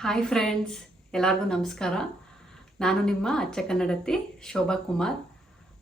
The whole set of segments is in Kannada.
ಹಾಯ್ ಫ್ರೆಂಡ್ಸ್ ಎಲ್ಲರಿಗೂ ನಮಸ್ಕಾರ. ನಾನು ನಿಮ್ಮ ಅಚ್ಚ ಕನ್ನಡತಿ ಶೋಭಾ ಕುಮಾರ್.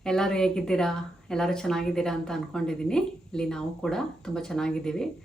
ಎಲ್ಲರೂ ಹೇಗಿದ್ದೀರಾ? ಎಲ್ಲರೂ ಚೆನ್ನಾಗಿದ್ದೀರಾ ಅಂತ ಅಂದ್ಕೊಂಡಿದ್ದೀನಿ ಇಲ್ಲಿ ನಾವು ಕೂಡ ತುಂಬ ಚೆನ್ನಾಗಿದ್ದೀವಿ.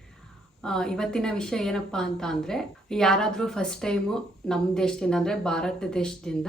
ಇವತ್ತಿನ ವಿಷಯ ಏನಪ್ಪ ಅಂತ ಅಂದರೆ, ಯಾರಾದರೂ ಫಸ್ಟ್ ಟೈಮು ನಮ್ಮ ದೇಶದಿಂದ ಅಂದರೆ ಭಾರತ ದೇಶದಿಂದ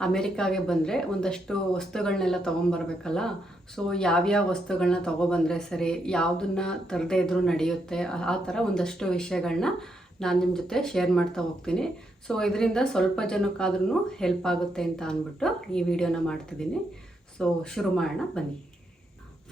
ಅಮೇರಿಕಾಗೆ ಬಂದರೆ ಒಂದಷ್ಟು ವಸ್ತುಗಳನ್ನೆಲ್ಲ ತೊಗೊಂಬರ್ಬೇಕಲ್ಲ. ಸೊ ಯಾವ್ಯಾವ ವಸ್ತುಗಳನ್ನ ತೊಗೊಬಂದರೆ ಸರಿ, ಯಾವುದನ್ನ ತರದೇ ಇದ್ರೂ ನಡೆಯುತ್ತೆ, ಆ- ಥರ ಒಂದಷ್ಟು ವಿಷಯಗಳನ್ನ ನಾನು ನಿಮ್ಮ ಜೊತೆ ಶೇರ್ ಮಾಡ್ತಾ ಹೋಗ್ತೀನಿ. ಸೊ ಇದರಿಂದ ಸ್ವಲ್ಪ ಜನಕ್ಕಾದ್ರೂ ಹೆಲ್ಪ್ ಆಗುತ್ತೆ ಅಂತ ಅಂದ್ಬಿಟ್ಟು ಈ ವಿಡಿಯೋನ ಮಾಡ್ತಿದ್ದೀನಿ. ಸೊ ಶುರು ಮಾಡೋಣ, ಬನ್ನಿ.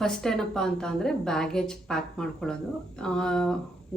ಫಸ್ಟ್ ಏನಪ್ಪ ಅಂತ ಅಂದರೆ ಬ್ಯಾಗೇಜ್ ಪ್ಯಾಕ್ ಮಾಡ್ಕೊಳ್ಳೋದು.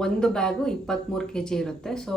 ಒಂದು ಬ್ಯಾಗು ಇಪ್ಪತ್ತ್ಮೂರು ಕೆ ಜಿ ಇರುತ್ತೆ ಸೊ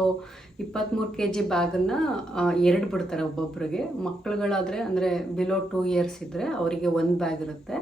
ಇಪ್ಪತ್ತ್ಮೂರು ಕೆ ಜಿ ಬ್ಯಾಗನ್ನು ಎರಡು ಬಿಡ್ತಾರೆ ಒಬ್ಬೊಬ್ಬರಿಗೆ ಮಕ್ಕಳುಗಳಾದರೆ ಅಂದರೆ ಬಿಲೋ ಟೂ ಇಯರ್ಸ್ ಇದ್ದರೆ ಅವರಿಗೆ ಒಂದು ಬ್ಯಾಗ್ ಇರುತ್ತೆ.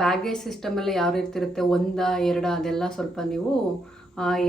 ಬ್ಯಾಗೇಜ್ ಸಿಸ್ಟಮಲ್ಲಿ ಯಾವ ರೀತಿ ಇರುತ್ತೆ? ಒಂದ, ಎರಡ ಅದೆಲ್ಲ ಸ್ವಲ್ಪ ನೀವು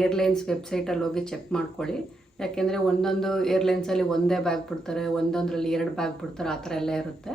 ಏರ್ಲೈನ್ಸ್ ವೆಬ್ಸೈಟಲ್ಲಿ ಹೋಗಿ ಚೆಕ್ ಮಾಡ್ಕೊಳ್ಳಿ. ಯಾಕೆಂದರೆ ಒಂದೊಂದು ಏರ್ಲೈನ್ಸಲ್ಲಿ ಒಂದೇ ಬ್ಯಾಗ್ ಬಿಡ್ತಾರೆ, ಒಂದೊಂದರಲ್ಲಿ ಎರಡು ಬ್ಯಾಗ್ ಬಿಡ್ತಾರೆ, ಆ ಥರ ಎಲ್ಲ ಇರುತ್ತೆ.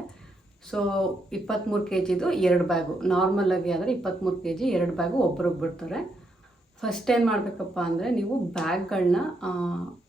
ಸೊ ಇಪ್ಪತ್ತ್ಮೂರು ಕೆ ಜಿದು ಎರಡು ಬ್ಯಾಗು ನಾರ್ಮಲಾಗಿ ಆದರೆ ಇಪ್ಪತ್ತ್ಮೂರು ಕೆ ಜಿ ಎರಡು ಬ್ಯಾಗು ಒಬ್ರಿಗೆ ಬಿಡ್ತಾರೆ. ಫಸ್ಟ್ ಏನು ಮಾಡಬೇಕಪ್ಪ ಅಂದರೆ ನೀವು ಬ್ಯಾಗ್ಗಳನ್ನ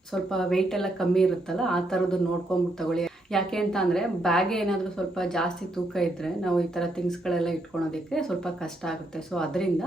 ಸ್ವಲ್ಪ ವೆಯ್ಟ್ ಎಲ್ಲ ಕಮ್ಮಿ ಇರುತ್ತಲ್ಲ, ಆ ಥರದ್ದು ನೋಡ್ಕೊಂಬಿಟ್ಟು ತಗೊಳ್ಳಿ. ಯಾಕೆ ಅಂತ ಅಂದರೆ ಬ್ಯಾಗ್ ಏನಾದರೂ ಸ್ವಲ್ಪ ಜಾಸ್ತಿ ತೂಕ ಇದ್ದರೆ ನಾವು ಈ ಥರ ಥಿಂಗ್ಸ್ಗಳೆಲ್ಲ ಇಟ್ಕೊಳೋದಕ್ಕೆ ಸ್ವಲ್ಪ ಕಷ್ಟ ಆಗುತ್ತೆ. ಸೊ ಅದರಿಂದ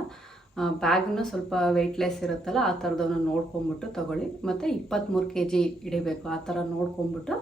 ಬ್ಯಾಗ್ನ ಸ್ವಲ್ಪ ವೆಯ್ಟ್ಲೆಸ್ ಇರುತ್ತಲ್ಲ, ಆ ಥರದವನ್ನ ನೋಡ್ಕೊಂಬಿಟ್ಟು ತಗೊಳ್ಳಿ. ಮತ್ತು ಇಪ್ಪತ್ತ್ಮೂರು ಕೆ ಜಿ ಇಡಬೇಕು ಆ ಥರ ನೋಡ್ಕೊಂಬಿಟ್ಟು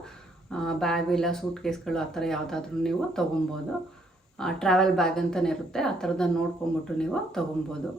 ಬ್ಯಾಗ್ ಇಲ್ಲ ಸೂಟ್ ಕೇಸ್ಗಳು ಆ ಥರ ಯಾವುದಾದ್ರೂ ನೀವು ತೊಗೊಬೋದು. ಟ್ರಾವೆಲ್ ಬ್ಯಾಗ್ ಅಂತಲೇ ಇರುತ್ತೆ, ಆ ಥರದನ್ನ ನೋಡ್ಕೊಂಬಿಟ್ಟು ನೀವು ತೊಗೊಬೋದು.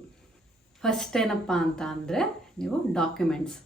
ಫಸ್ಟ್ ಏನಪ್ಪ ಅಂತ ಅಂದರೆ, ನೀವು ಡಾಕ್ಯುಮೆಂಟ್ಸ್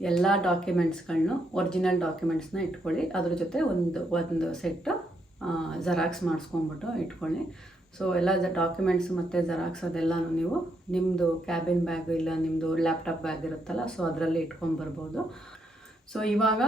ಎಲ್ಲ ಡಾಕ್ಯುಮೆಂಟ್ಸ್ಗಳನ್ನೂ ಒರಿಜಿನಲ್ ಡಾಕ್ಯುಮೆಂಟ್ಸ್ನ ಇಟ್ಕೊಳ್ಳಿ. ಅದ್ರ ಜೊತೆ ಒಂದು ಒಂದು ಸೆಟ್ಟು ಜೆರಾಕ್ಸ್ ಮಾಡಿಸ್ಕೊಂಬಿಟ್ಟು ಇಟ್ಕೊಳ್ಳಿ. ಸೊ ಎಲ್ಲ ಡಾಕ್ಯುಮೆಂಟ್ಸ್ ಮತ್ತು ಜೆರಾಕ್ಸ್ ಅದೆಲ್ಲನೂ ನೀವು ನಿಮ್ಮದು ಕ್ಯಾಬಿನ್ ಬ್ಯಾಗ್ ಇಲ್ಲ ನಿಮ್ಮದು ಲ್ಯಾಪ್ಟಾಪ್ ಬ್ಯಾಗ್ ಇರುತ್ತಲ್ಲ ಸೊ ಅದರಲ್ಲಿ ಇಟ್ಕೊಂಬರ್ಬೋದು ಸೊ ಇವಾಗ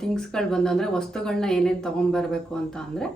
ಥಿಂಗ್ಸ್ಗಳು ಬಂದಂದ್ರೆ ವಸ್ತುಗಳನ್ನ ಏನೇನು ತೊಗೊಂಬರ್ಬೇಕು ಅಂತ ಅಂದರೆ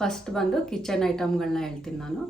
ಫಸ್ಟ್ ಬಂದು ಕಿಚನ್ ಐಟಮ್ಗಳನ್ನ ಹೇಳ್ತೀನಿ ನಾನು.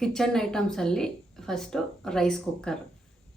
ಕಿಚನ್ ಐಟಮ್ಸಲ್ಲಿ ಫಸ್ಟು ರೈಸ್ ಕುಕ್ಕರ್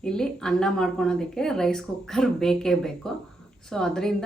ಇಲ್ಲಿ ಅನ್ನ ಮಾಡ್ಕೊಳೋದಕ್ಕೆ ರೈಸ್ ಕುಕ್ಕರ್ ಬೇಕೇ ಬೇಕು. ಸೊ ಅದರಿಂದ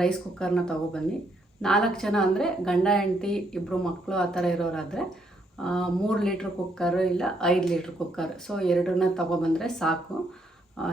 ರೈಸ್ ಕುಕ್ಕರ್ನ ತೊಗೊಬನ್ನಿ. ನಾಲ್ಕು ಜನ ಅಂದರೆ ಗಂಡ, ಹೆಂಡತಿ ಇಬ್ಬರು ಮಕ್ಕಳು ಆ ಥರ ಇರೋರಾದರೆ ಮೂರು ಲೀಟ್ರ್ ಕುಕ್ಕರು ಇಲ್ಲ, ಐದು ಲೀಟ್ರ್ ಕುಕ್ಕರ್. ಸೊ ಎರಡನ್ನ ತೊಗೊಬಂದರೆ ಸಾಕು.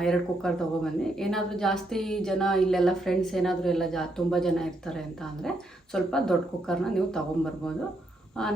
ಎರಡು ಕುಕ್ಕರ್ ತೊಗೊಬನ್ನಿ. ಏನಾದರೂ ಜಾಸ್ತಿ ಜನ ಇಲ್ಲೆಲ್ಲ ಫ್ರೆಂಡ್ಸ್ ಏನಾದರೂ ಎಲ್ಲ ಜಾ, ತುಂಬ ಜನ ಇರ್ತಾರೆ ಅಂತ ಅಂದರೆ ಸ್ವಲ್ಪ ದೊಡ್ಡ ಕುಕ್ಕರ್ನ ನೀವು ತೊಗೊಂಬರ್ಬೋದು.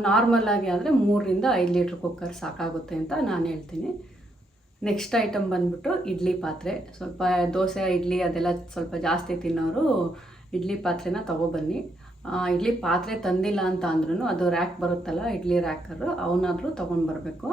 ನಾರ್ಮಲ್ ಆಗಿ ಆದರೆ ಮೂರರಿಂದ ಐದು ಲೀಟ್ರ್ ಕುಕ್ಕರ್ ಸಾಕಾಗುತ್ತೆ ಅಂತ ನಾನು ಹೇಳ್ತೀನಿ. ನೆಕ್ಸ್ಟ್ ಐಟಮ್ ಬಂದ್ಬಿಟ್ಟು ಇಡ್ಲಿ ಪಾತ್ರೆ. ಸ್ವಲ್ಪ ದೋಸೆ, ಇಡ್ಲಿ ಅದೆಲ್ಲ ಸ್ವಲ್ಪ ಜಾಸ್ತಿ ತಿನ್ನೋರು ಇಡ್ಲಿ ಪಾತ್ರೆನ ತೊಗೊಬನ್ನಿ. ಇಡ್ಲಿ ಪಾತ್ರೆ ತಂದಿಲ್ಲ ಅಂತ ಅಂದ್ರೂ ಅದು ರ್ಯಾಕ್ ಬರುತ್ತಲ್ಲ, ಇಡ್ಲಿ ರ್ಯಾಕರು ಅವನಾದರೂ ತೊಗೊಂಡು ಬರಬೇಕು.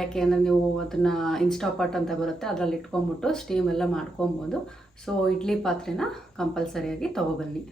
ಯಾಕೆ ಅಂದರೆ ನೀವು ಅದನ್ನು ಇನ್ಸ್ಟಾಪಾಟ್ ಅಂತ ಬರುತ್ತೆ, ಅದರಲ್ಲಿ ಇಟ್ಕೊಂಬಿಟ್ಟು ಸ್ಟೀಮ್ ಎಲ್ಲ ಮಾಡ್ಕೊಬೋದು. ಸೊ ಇಡ್ಲಿ ಪಾತ್ರೆನ ಕಂಪಲ್ಸರಿಯಾಗಿ ತೊಗೊಬನ್ನಿ.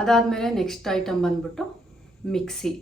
ಅದಾದಮೇಲೆ ನೆಕ್ಸ್ಟ್ ಐಟಮ್ ಬಂದ್ಬಿಟ್ಟು ಮಿಕ್ಸಿ.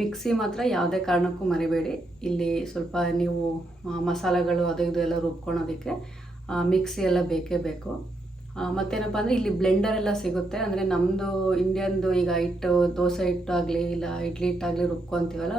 ಮಿಕ್ಸಿ ಮಾತ್ರ ಯಾವುದೇ ಕಾರಣಕ್ಕೂ ಮರಿಬೇಡಿ. ಇಲ್ಲಿ ಸ್ವಲ್ಪ ನೀವು ಮಸಾಲೆಗಳು ಅದು ಇದು ಎಲ್ಲ ರುಬ್ಕೊಳೋದಕ್ಕೆ ಮಿಕ್ಸಿ ಎಲ್ಲ ಬೇಕೇ ಬೇಕು. ಮತ್ತೇನಪ್ಪ ಅಂದರೆ ಇಲ್ಲಿ ಬ್ಲೆಂಡರ್ ಎಲ್ಲ ಸಿಗುತ್ತೆ. ಅಂದರೆ ನಮ್ಮದು ಇಂಡಿಯನ್ದು ಈಗ ಹಿಟ್ಟು, ದೋಸೆ ಹಿಟ್ಟು ಆಗಲಿ ಇಲ್ಲ ಇಡ್ಲಿ ಹಿಟ್ಟಾಗಲಿ ರುಬ್ಕೊತೀವಲ್ಲ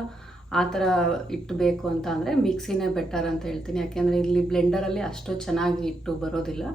ಆ ಥರ ಹಿಟ್ಟು ಬೇಕು ಅಂತ ಅಂದರೆ ಮಿಕ್ಸಿನೇ ಬೆಟರ್ ಅಂತ ಹೇಳ್ತೀನಿ. ಯಾಕೆಂದರೆ ಇಲ್ಲಿ ಬ್ಲೆಂಡರಲ್ಲಿ ಅಷ್ಟು ಚೆನ್ನಾಗಿ ಹಿಟ್ಟು ಬರೋದಿಲ್ಲ.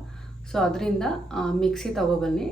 ಸೊ ಅದರಿಂದ ಮಿಕ್ಸಿ ತೊಗೊಬನ್ನಿ.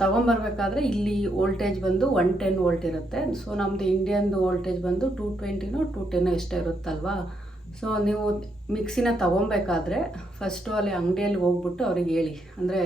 ತೊಗೊಂಬರ್ಬೇಕಾದ್ರೆ ಇಲ್ಲಿ ವೋಲ್ಟೇಜ್ ಬಂದು ಒನ್ ಟೆನ್ ವೋಲ್ಟ್ ಇರುತ್ತೆ. ಸೊ ನಮ್ಮದು ಇಂಡಿಯನ್ದು ವೋಲ್ಟೇಜ್ ಬಂದು ಟೂ ಟ್ವೆಂಟಿನೋ ಟೂ ಟೆನ್ನೋ ಎಷ್ಟೇ ಇರುತ್ತಲ್ವಾ? ಸೊ ನೀವು ಮಿಕ್ಸಿನ ತೊಗೊಬೇಕಾದ್ರೆ ಫಸ್ಟು ಅಲ್ಲಿ ಅಂಗಡಿಯಲ್ಲಿ ಹೋಗ್ಬಿಟ್ಟು ಅವ್ರಿಗೆ ಹೇಳಿ. ಅಂದರೆ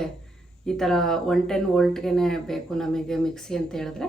ಈ ಥರ ಒನ್ ಟೆನ್ ವೋಲ್ಟ್ಗೆ ಬೇಕು ನಮಗೆ ಮಿಕ್ಸಿ ಅಂತ ಹೇಳಿದ್ರೆ.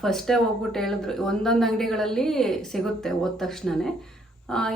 ಫಸ್ಟೇ ಹೋಗ್ಬಿಟ್ಟು ಹೇಳಿದ್ರು, ಒಂದೊಂದು ಅಂಗಡಿಗಳಲ್ಲಿ ಸಿಗುತ್ತೆ ಹೋದ ತಕ್ಷಣವೇ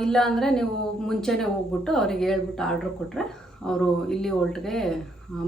ಇಲ್ಲ ಅಂದರೆ ನೀವು ಮುಂಚೆನೇ ಹೋಗ್ಬಿಟ್ಟು ಅವ್ರಿಗೆ ಹೇಳ್ಬಿಟ್ಟು ಆರ್ಡ್ರ್ ಕೊಟ್ಟರೆ ಅವರು ಇಲ್ಲಿ ವೋಲ್ಟ್ಗೆ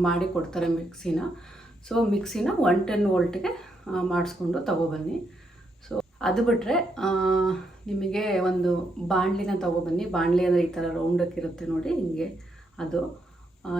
ಮಾಡಿ ಕೊಡ್ತಾರೆ ಮಿಕ್ಸಿನ ಸೊ ಮಿಕ್ಸಿನ ಒನ್ ಟೆನ್ ವೋಲ್ಟ್ಗೆ ಮಾಡಿಸ್ಕೊಂಡು ತೊಗೊಬನ್ನಿ. ಅದು ಬಿಟ್ಟರೆ ನಿಮಗೆ ಒಂದು ಬಾಣಲಿನ ತೊಗೊಬನ್ನಿ ಬಾಣಲಿ ಅಂದರೆ ಈ ಥರ ರೌಂಡಕ್ಕಿರುತ್ತೆ ನೋಡಿ ಹಿಂಗೆ ಅದು.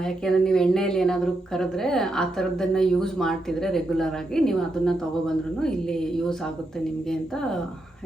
ಯಾಕೆಂದರೆ ನೀವು ಎಣ್ಣೆಯಲ್ಲಿ ಏನಾದರೂ ಕರೆದ್ರೆ ಆ ಥರದ್ದನ್ನು ಯೂಸ್ ಮಾಡ್ತಿದ್ರೆ ರೆಗ್ಯುಲರಾಗಿ ನೀವು ಅದನ್ನು ತೊಗೊಬಂದ್ರೂ ಇಲ್ಲಿ ಯೂಸ್ ಆಗುತ್ತೆ ನಿಮಗೆ ಅಂತ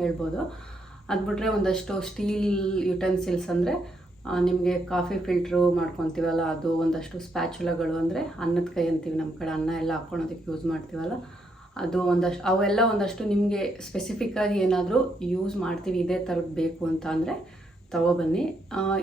ಹೇಳ್ಬೋದು. ಅದು ಬಿಟ್ಟರೆ ಒಂದಷ್ಟು ಸ್ಟೀಲ್ ಯುಟೆನ್ಸಿಲ್ಸ್ ಅಂದರೆ ನಿಮಗೆ ಕಾಫಿ ಫಿಲ್ಟ್ರು ಮಾಡ್ಕೊತೀವಲ್ಲ, ಅದು ಒಂದಷ್ಟು ಸ್ಪ್ಯಾಚುಲಗಳು ಅಂದರೆ ಅನ್ನದ ಕೈ ಅಂತೀವಿ ನಮ್ಮ ಕಡೆ, ಅನ್ನ ಎಲ್ಲ ಹಾಕ್ಕೊಳೋದಕ್ಕೆ ಯೂಸ್ ಮಾಡ್ತೀವಲ್ಲ. ಅದು ಒಂದಷ್ಟು, ಅವೆಲ್ಲ ಒಂದಷ್ಟು ನಿಮಗೆ ಸ್ಪೆಸಿಫಿಕ್ಕಾಗಿ ಏನಾದರೂ ಯೂಸ್ ಮಾಡ್ತೀವಿ, ಇದೇ ಥರದ್ದು ಬೇಕು ಅಂತ ಅಂದರೆ ತೊಗೊಬನ್ನಿ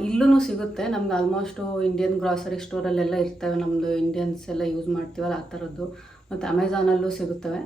ಇಲ್ಲೂ ಸಿಗುತ್ತೆ. ನಮ್ಗೆ ಆಲ್ಮೋಸ್ಟು ಇಂಡಿಯನ್ ಗ್ರಾಸರಿ ಸ್ಟೋರಲ್ಲೆಲ್ಲ ಇರ್ತವೆ. ನಮ್ಮದು ಇಂಡಿಯನ್ಸ್ ಎಲ್ಲ ಯೂಸ್ ಮಾಡ್ತೀವಲ್ಲ, ಆ ಥರದ್ದು ಮತ್ತು ಅಮೆಝಾನಲ್ಲೂ ಸಿಗುತ್ತವೆ.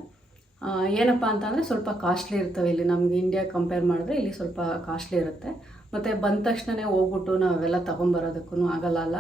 ಏನಪ್ಪ ಅಂತಂದರೆ ಸ್ವಲ್ಪ ಕಾಸ್ಟ್ಲಿ ಇರ್ತವೆ. ಇಲ್ಲಿ ನಮ್ಗೆ ಇಂಡಿಯಾ ಕಂಪೇರ್ ಮಾಡಿದ್ರೆ ಇಲ್ಲಿ ಸ್ವಲ್ಪ ಕಾಸ್ಟ್ಲಿ ಇರುತ್ತೆ. ಮತ್ತು ಬಂದ ತಕ್ಷಣವೇ ಹೋಗ್ಬಿಟ್ಟು ನಾವು ಅವೆಲ್ಲ ತೊಗೊಂಬರೋದಕ್ಕೂ ಆಗಲ್ಲ ಅಲ್ಲ?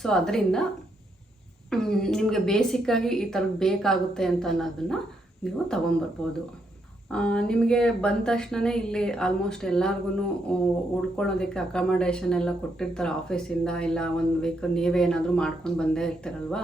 ಸೊ ಅದರಿಂದ ನಿಮಗೆ ಬೇಸಿಕ್ಕಾಗಿ ಈ ಥರದ್ದು ಬೇಕಾಗುತ್ತೆ ಅಂತ ಅನ್ನೋದನ್ನು ನೀವು ತೊಗೊಂಬರ್ಬೋದು. ನಿಮಗೆ ಬಂದ ತಕ್ಷಣವೇ ಇಲ್ಲಿ ಆಲ್ಮೋಸ್ಟ್ ಎಲ್ಲರಿಗೂ ಉಳ್ಕೊಳ್ಳೋದಕ್ಕೆ ಅಕಾಮಡೇಷನ್ ಎಲ್ಲ ಕೊಟ್ಟಿರ್ತಾರೆ ಆಫೀಸಿಂದ ಇಲ್ಲ ಒಂದು ವೀಕ್ ನೀವೇ ಏನಾದರೂ ಮಾಡ್ಕೊಂಡು ಬಂದೇ ಇರ್ತೀರಲ್ವಾ?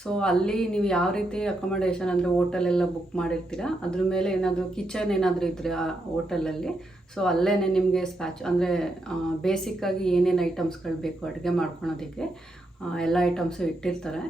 ಸೊ ಅಲ್ಲಿ ನೀವು ಯಾವ ರೀತಿ ಅಕಾಮಡೇಷನ್ ಅಂದರೆ ಹೋಟೆಲೆಲ್ಲ ಬುಕ್ ಮಾಡಿರ್ತೀರಾ? ಅದ್ರ ಮೇಲೆ ಏನಾದರೂ ಕಿಚನ್ ಏನಾದರೂ ಇದ್ದರೆ ಆ ಹೋಟೆಲಲ್ಲಿ ಸೊ ಅಲ್ಲೇ ನಿಮಗೆ ಸ್ಪ್ಯಾಚ್ ಅಂದರೆ ಬೇಸಿಕ್ಕಾಗಿ ಏನೇನು ಐಟಮ್ಸ್ಗಳು ಬೇಕು ಅಡುಗೆ ಮಾಡ್ಕೊಳೋದಕ್ಕೆ ಎಲ್ಲ ಐಟಮ್ಸು ಇಟ್ಟಿರ್ತಾರೆ.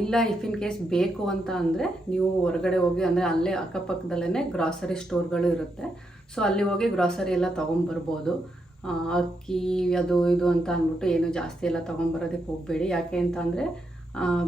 ಇಲ್ಲ ಇಫ್ ಇನ್ ಕೇಸ್ ಬೇಕು ಅಂತ ಅಂದರೆ ನೀವು ಹೊರಗಡೆ ಹೋಗಿ ಅಂದರೆ ಅಲ್ಲೇ ಅಕ್ಕಪಕ್ಕದಲ್ಲೇ ಗ್ರಾಸರಿ ಸ್ಟೋರ್ಗಳು ಇರುತ್ತೆ. ಸೊ ಅಲ್ಲಿ ಹೋಗಿ ಗ್ರಾಸರಿ ಎಲ್ಲ ತೊಗೊಂಬರ್ಬೋದು ಆ, ಅಕ್ಕಿ ಅದು ಇದು ಅಂತ ಅಂದ್ಬಿಟ್ಟು ಏನು ಜಾಸ್ತಿ ಎಲ್ಲ ತೊಗೊಂಬರೋದಕ್ಕೆ ಹೋಗಬೇಡಿ. ಯಾಕೆ ಅಂತ ಅಂದರೆ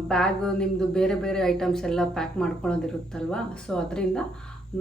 ಬ್ಯಾಗ್ ನಿಮ್ಮದು ಬೇರೆ ಬೇರೆ ಐಟಮ್ಸ್ ಎಲ್ಲ ಪ್ಯಾಕ್ ಮಾಡ್ಕೊಳ್ಳೋದಿರುತ್ತಲ್ವಾ ಸೊ ಅದರಿಂದ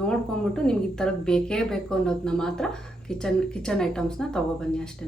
ನೋಡ್ಕೊಂಬಿಟ್ಟು ನಿಮ್ಗೆ ಈ ಥರದ್ದು ಬೇಕೇ ಬೇಕು ಅನ್ನೋದನ್ನ ಮಾತ್ರ ಕಿಚನ್ ಕಿಚನ್ ಐಟಮ್ಸ್ನ ತೊಗೊಬನ್ನಿ ಅಷ್ಟೇ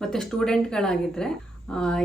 ಮತ್ತು ಸ್ಟೂಡೆಂಟ್ಗಳಾಗಿದ್ದರೆ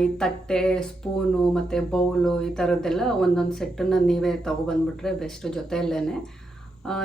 ಈ ತಟ್ಟೆ, ಸ್ಪೂನು ಮತ್ತು ಬೌಲು ಈ ಥರದ್ದೆಲ್ಲ ಒಂದೊಂದು ಸೆಟ್ಟನ್ನು ನೀವೇ ತೊಗೊಬಂದ್ಬಿಟ್ರೆ ಬೆಸ್ಟ್ ಜೊತೆಯಲ್ಲೇ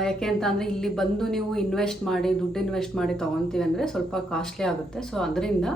ಯಾಕೆ ಅಂತ ಅಂದರೆ ಇಲ್ಲಿ ಬಂದು ನೀವು ಇನ್ವೆಸ್ಟ್ ಮಾಡಿ, ದುಡ್ಡು ಇನ್ವೆಸ್ಟ್ ಮಾಡಿ ತೊಗೊತೀವಿ ಅಂದರೆ ಸ್ವಲ್ಪ ಕಾಸ್ಟ್ಲಿ ಆಗುತ್ತೆ. ಸೊ, ಅದರಿಂದ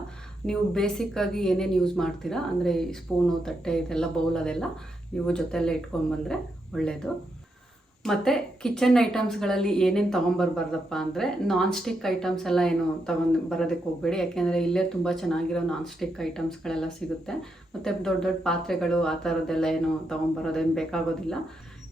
ನೀವು ಬೇಸಿಕ್ಕಾಗಿ ಏನೇನು ಯೂಸ್ ಮಾಡ್ತೀರಾ ಅಂದರೆ ಸ್ಪೂನು, ತಟ್ಟೆ, ಇದೆಲ್ಲ ಬೌಲ್ ಅದೆಲ್ಲ ನೀವು ಜೊತೆಯಲ್ಲೇ ಇಟ್ಕೊಂಡ್ಬಂದರೆ ಒಳ್ಳೆಯದು ಮತ್ತು ಕಿಚನ್ ಐಟಮ್ಸ್ಗಳಲ್ಲಿ ಏನೇನು ತೊಗೊಂಬರ್ಬಾರ್ದಪ್ಪ ಅಂದರೆ ನಾನ್ ಸ್ಟಿಕ್ ಐಟಮ್ಸ್ ಎಲ್ಲ ಏನು ತೊಗೊಂಡು ಬರೋದಕ್ಕೆ ಹೋಗಬೇಡಿ. ಯಾಕೆಂದರೆ ಇಲ್ಲೇ ತುಂಬ ಚೆನ್ನಾಗಿರೋ ನಾನ್ ಸ್ಟಿಕ್ ಐಟಮ್ಸ್ಗಳೆಲ್ಲ ಸಿಗುತ್ತೆ. ಮತ್ತು ದೊಡ್ಡ ದೊಡ್ಡ ಪಾತ್ರೆಗಳು ಆ ಥರದ್ದೆಲ್ಲ ಏನು ತೊಗೊಂಬರೋದೇನು ಬೇಕಾಗೋದಿಲ್ಲ.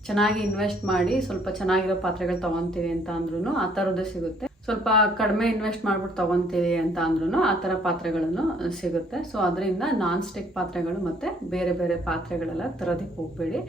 ಚೆನ್ನಾಗಿ ಇನ್ವೆಸ್ಟ್ ಮಾಡಿ ಸ್ವಲ್ಪ ಚೆನ್ನಾಗಿರೋ ಪಾತ್ರೆಗಳು ತೊಗೊತೀವಿ ಅಂತ ಅಂದ್ರೂ ಆ ಥರದ್ದು ಸಿಗುತ್ತೆ. ಸ್ವಲ್ಪ ಕಡಿಮೆ ಇನ್ವೆಸ್ಟ್ ಮಾಡ್ಬಿಟ್ಟು ತೊಗೊತೀವಿ ಅಂತ ಅಂದ್ರೂ ಆ ಥರ ಪಾತ್ರೆಗಳನ್ನು ಸಿಗುತ್ತೆ. ಸೊ ಅದರಿಂದ ನಾನ್ ಸ್ಟಿಕ್ ಪಾತ್ರೆಗಳು ಮತ್ತು ಬೇರೆ ಬೇರೆ ಪಾತ್ರೆಗಳೆಲ್ಲ ತರೋದಕ್ಕೆ ಹೋಗಬೇಡಿ.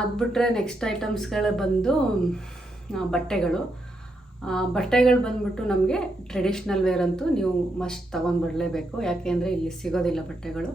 ಅದು ಬಿಟ್ಟರೆ ನೆಕ್ಸ್ಟ್ ಐಟಮ್ಸ್ಗಳು ಬಂದು ಬಟ್ಟೆಗಳು. ಬಟ್ಟೆಗಳು ಬಂದ್ಬಿಟ್ಟು ನಮಗೆ ಟ್ರೆಡಿಷ್ನಲ್ ವೇರ್ ಅಂತೂ ನೀವು ಮಸ್ಟ್ ತೊಗೊಂಡು ಬರಲೇಬೇಕು ಯಾಕೆ ಅಂದರೆ ಇಲ್ಲಿ ಸಿಗೋದಿಲ್ಲ ಬಟ್ಟೆಗಳು.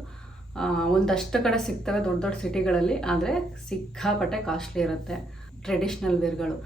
ಒಂದಷ್ಟು ಕಡೆ ಸಿಗ್ತವೆ ದೊಡ್ಡ ದೊಡ್ಡ ಸಿಟಿಗಳಲ್ಲಿ ಆದರೆ ಸಿಕ್ಕಾಪಟ್ಟೆ ಕಾಸ್ಟ್ಲಿ ಇರುತ್ತೆ ಟ್ರೆಡಿಷ್ನಲ್ ವೇರ್ಗಳು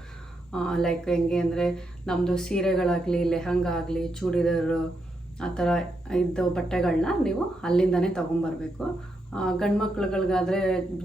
ಲೈಕ್ ಹೆಂಗೆ ಅಂದರೆ ನಮ್ಮದು ಸೀರೆಗಳಾಗಲಿ ಲೆಹಂಗ ಆಗಲಿ ಚೂಡಿದಾರು, ಆ ಥರ ಇದ್ದ ಬಟ್ಟೆಗಳನ್ನ ನೀವು ಅಲ್ಲಿಂದನೇ ತೊಗೊಂಬರ್ಬೇಕು ಗಂಡು ಮಕ್ಳುಗಳಿಗಾದರೆ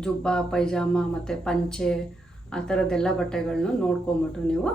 ಜುಬ್ಬ, ಪೈಜಾಮ ಮತ್ತು ಪಂಚೆ ಆ ಥರದ್ದೆಲ್ಲ ಬಟ್ಟೆಗಳನ್ನೂ ನೋಡ್ಕೊಂಬಿಟ್ಟು ನೀವು.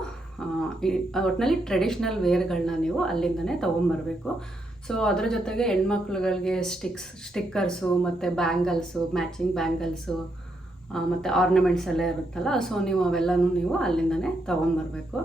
ಒಟ್ಟಿನಲ್ಲಿ ಟ್ರೆಡಿಷ್ನಲ್ ವೇರ್ಗಳನ್ನ ನೀವು ಅಲ್ಲಿಂದನೇ ತೊಗೊಂಬರ್ಬೇಕು. ಸೊ ಅದರ ಜೊತೆಗೆ ಹೆಣ್ಮಕ್ಳುಗಳಿಗೆ ಸ್ಟಿಕ್ಸ್ ಸ್ಟಿಕ್ಕರ್ಸು ಮತ್ತು ಬ್ಯಾಂಗಲ್ಸು ಮ್ಯಾಚಿಂಗ್ ಬ್ಯಾಂಗಲ್ಸು ಮತ್ತು ಆರ್ನಮೆಂಟ್ಸ್ ಎಲ್ಲ ಇರುತ್ತಲ್ಲ ಸೊ ನೀವು ಅವೆಲ್ಲನೂ ನೀವು ಅಲ್ಲಿಂದನೇ ತೊಗೊಂಬರ್ಬೇಕು.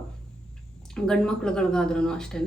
ಗಂಡು ಮಕ್ಳುಗಳಿಗಾದ್ರೂ ಅಷ್ಟೇ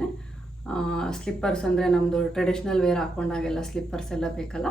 ಸ್ಲಿಪ್ಪರ್ಸ್ ಅಂದರೆ ನಮ್ಮದು ಟ್ರೆಡಿಷ್ನಲ್ ವೇರ್ ಹಾಕ್ಕೊಂಡಾಗೆಲ್ಲ ಸ್ಲಿಪ್ಪರ್ಸ್ ಎಲ್ಲ ಬೇಕಲ್ಲ.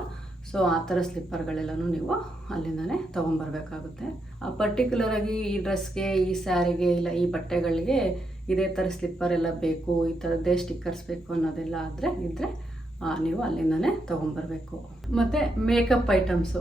ಸೊ ಆ ಥರ ಸ್ಲಿಪ್ಪರ್ಗಳೆಲ್ಲನೂ ನೀವು ಅಲ್ಲಿಂದನೇ ತೊಗೊಂಬರ್ಬೇಕಾಗುತ್ತೆ. ಪರ್ಟಿಕ್ಯುಲರಾಗಿ ಈ ಡ್ರೆಸ್ಗೆ ಈ ಸ್ಯಾರಿಗೆ ಇಲ್ಲ ಈ ಬಟ್ಟೆಗಳಿಗೆ ಇದೇ ಥರ ಸ್ಲಿಪ್ಪರ್ ಎಲ್ಲ ಬೇಕು, ಈ ಥರದ್ದೇ ಸ್ಟಿಕ್ಕರ್ಸ್ ಬೇಕು ಅನ್ನೋದೆಲ್ಲ ಆದರೆ ಇದ್ದರೆ ನೀವು ಅಲ್ಲಿಂದನೇ ತೊಗೊಂಬರ್ಬೇಕು. ಮತ್ತು ಮೇಕಪ್ ಐಟಮ್ಸು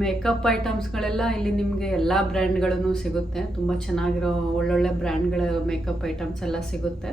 ಮೇಕಪ್ ಐಟಮ್ಸ್ಗಳೆಲ್ಲ ಇಲ್ಲಿ ನಿಮಗೆ ಎಲ್ಲ ಬ್ರ್ಯಾಂಡ್ಗಳೂ ಸಿಗುತ್ತೆ. ತುಂಬ ಚೆನ್ನಾಗಿರೋ ಒಳ್ಳೊಳ್ಳೆ ಬ್ರ್ಯಾಂಡ್ಗಳ ಮೇಕಪ್ ಐಟಮ್ಸ್ ಎಲ್ಲ ಸಿಗುತ್ತೆ.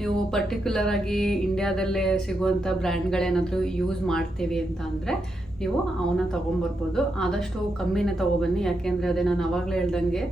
ನೀವು ಪರ್ಟಿಕ್ಯುಲರ್ ಆಗಿ ಇಂಡಿಯಾದಲ್ಲೇ ಸಿಗುವಂಥ ಬ್ರ್ಯಾಂಡ್ಗಳೇನಾದರೂ ಯೂಸ್ ಮಾಡ್ತೀವಿ ಅಂತ ಅಂದರೆ ನೀವು ಅವನ್ನ ತೊಗೊಂಬರ್ಬೋದು. ಆದಷ್ಟು ಕಮ್ಮಿನೇ ತೊಗೊಬನ್ನಿ. ಯಾಕೆಂದರೆ ಅದೇ ನಾನು ಅವಾಗಲೇ ಹೇಳ್ದಂಗೆ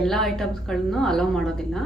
ಎಲ್ಲ ಐಟಮ್ಸ್ಗಳನ್ನು ಅಲೋ ಮಾಡೋದಿಲ್ಲ.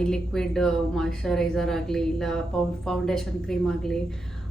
ಈ ಲಿಕ್ವಿಡ್ ಮಾಯಿಶ್ಚರೈಸರ್ ಆಗಲಿ, ಇಲ್ಲ ಫೌಂಡೇಶನ್ ಕ್ರೀಮ್ ಆಗಲಿ,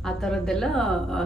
ಆ ಥರದ್ದೆಲ್ಲ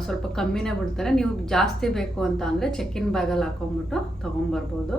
ಸ್ವಲ್ಪ ಕಮ್ಮಿನೇ ಬಿಡ್ತಾರೆ. ನೀವು ಜಾಸ್ತಿ ಬೇಕು ಅಂತ ಅಂದರೆ ಚೆಕ್ಕಿನ್ ಬ್ಯಾಗಲ್ಲಿ ಹಾಕೊಂಡ್ಬಿಟ್ಟು ತೊಗೊಂಬರ್ಬೋದು.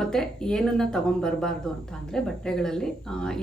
ಮತ್ತು ಏನನ್ನು ತೊಗೊಂಬರಬಾರ್ದು ಅಂತ ಅಂದರೆ ಬಟ್ಟೆಗಳಲ್ಲಿ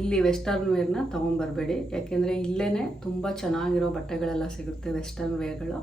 ಇಲ್ಲಿ ವೆಸ್ಟರ್ನ್ ವೇರ್ನ ತೊಗೊಂಬರ್ಬೇಡಿ. ಯಾಕೆಂದರೆ ಇಲ್ಲೇ ತುಂಬ ಚೆನ್ನಾಗಿರೋ ಬಟ್ಟೆಗಳೆಲ್ಲ ಸಿಗುತ್ತೆ ವೆಸ್ಟರ್ನ್ ವೇರ್ಗಳು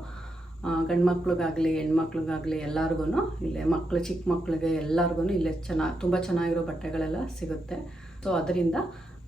ಗಂಡು ಮಕ್ಳಿಗಾಗಲಿ ಹೆಣ್ಮಕ್ಳಿಗಾಗಲಿ ಎಲ್ಲರಿಗೂ ಇಲ್ಲೇ ಮಕ್ಕಳು ಚಿಕ್ಕ ಮಕ್ಕಳಿಗೆ ಎಲ್ಲರಿಗೂ ಇಲ್ಲೇ ಚೆನ್ನಾಗಿ ತುಂಬ ಚೆನ್ನಾಗಿರೋ ಬಟ್ಟೆಗಳೆಲ್ಲ ಸಿಗುತ್ತೆ. ಸೊ ಅದರಿಂದ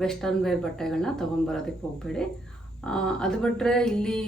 ವೆಸ್ಟರ್ನ್ ವೇರ್ ಬಟ್ಟೆಗಳನ್ನ ತೊಗೊಂಬರೋದಕ್ಕೆ ಹೋಗಬೇಡಿ. ಅದು ಬಿಟ್ಟರೆ ಇಲ್ಲಿ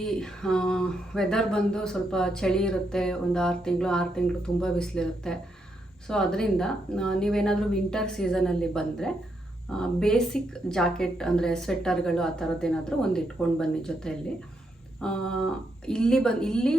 ವೆದರ್ ಬಂದು ಸ್ವಲ್ಪ ಚಳಿ ಇರುತ್ತೆ, ಒಂದು ಆರು ತಿಂಗಳು ಆರು ತಿಂಗಳು ತುಂಬ ಬಿಸಿಲಿರುತ್ತೆ. ಸೊ ಅದರಿಂದ ನೀವೇನಾದರೂ ವಿಂಟರ್ ಸೀಸನಲ್ಲಿ ಬಂದರೆ ಬೇಸಿಕ್ ಜಾಕೆಟ್ ಅಂದರೆ ಸ್ವೆಟರ್ಗಳು ಆ ಥರದ್ದೇನಾದರೂ ಒಂದು ಇಟ್ಕೊಂಡು ಬನ್ನಿ ಜೊತೆಯಲ್ಲಿ. ಇಲ್ಲಿ ಬಂದು ಇಲ್ಲಿ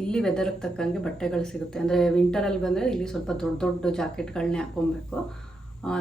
ಇಲ್ಲಿ ವೆದರ್ಗೆ ತಕ್ಕಂಗೆ ಬಟ್ಟೆಗಳು ಸಿಗುತ್ತೆ. ಅಂದರೆ ವಿಂಟರಲ್ಲಿ ಬಂದರೆ ಇಲ್ಲಿ ಸ್ವಲ್ಪ ದೊಡ್ಡ ದೊಡ್ಡ ಜಾಕೆಟ್ಗಳನ್ನೇ ಹಾಕ್ಕೊಬೇಕು.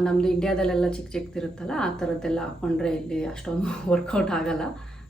ನಮ್ಮದು ಇಂಡ್ಯಾದಲ್ಲೆಲ್ಲ ಚಿಕ್ಕ ಚಿಕ್ಕದಿರುತ್ತಲ್ಲ ಆ ಥರದ್ದೆಲ್ಲ ಹಾಕ್ಕೊಂಡ್ರೆ ಇಲ್ಲಿ ಅಷ್ಟೊಂದು ವರ್ಕೌಟ್ ಆಗೋಲ್ಲ.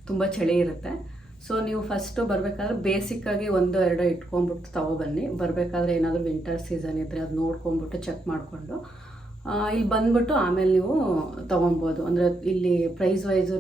ತುಂಬ ಚಳಿ ಇರುತ್ತೆ. ಸೊ ನೀವು ಫಸ್ಟು ಬರಬೇಕಾದ್ರೆ ಬೇಸಿಕ್ಕಾಗಿ ಒಂದು, ಎರಡು ಇಟ್ಕೊಂಡ್ಬಿಟ್ಟು ತೊಗೊಬನ್ನಿ ಬರಬೇಕಾದ್ರೆ ಏನಾದರೂ ವಿಂಟರ್ ಸೀಸನ್ ಇದ್ದರೆ ಅದು ನೋಡ್ಕೊಂಬಿಟ್ಟು ಚೆಕ್ ಮಾಡಿಕೊಂಡು ಇಲ್ಲಿ ಬಂದ್ಬಿಟ್ಟು ಆಮೇಲೆ ನೀವು ತೊಗೊಬೋದು. ಅಂದರೆ ಇಲ್ಲಿ ಪ್ರೈಸ್ ವೈಸೂ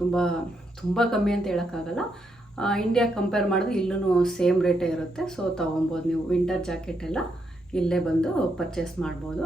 ತುಂಬ ತುಂಬ ಕಮ್ಮಿ ಅಂತ ಹೇಳೋಕ್ಕಾಗಲ್ಲ. ಇಂಡಿಯಾ ಕಂಪೇರ್ ಮಾಡಿದ್ರೆ ಇಲ್ಲೂ ಸೇಮ್ ರೇಟೇ ಇರುತ್ತೆ. ಸೊ ತೊಗೊಬೋದು ನೀವು. ವಿಂಟರ್ ಜಾಕೆಟ್ ಎಲ್ಲ ಇಲ್ಲೇ ಬಂದು ಪರ್ಚೇಸ್ ಮಾಡ್ಬೋದು.